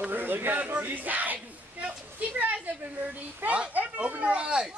Look at him. He's Go. Keep your eyes open, Brody. Uh, open your eyes.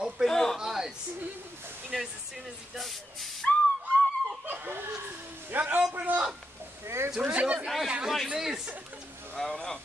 Open your eyes. He knows as soon as he does it. You gotta open up. As soon as you open your eyes, you hit your knees. I don't know.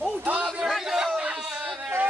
Oh, there he goes. There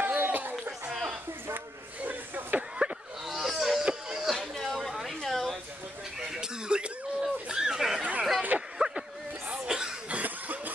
I know, I know.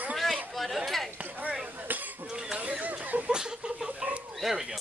All right, bud. Okay. All right. There we go.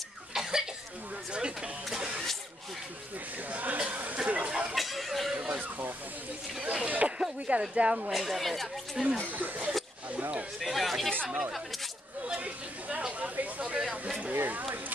we got a downwind of it. I know. I can smell it. It's weird.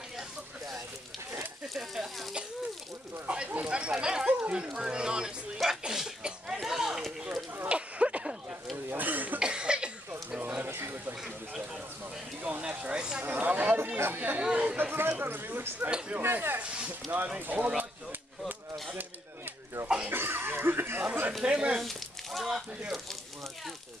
Cameron. I'll go after you. Okay. Get back over for you.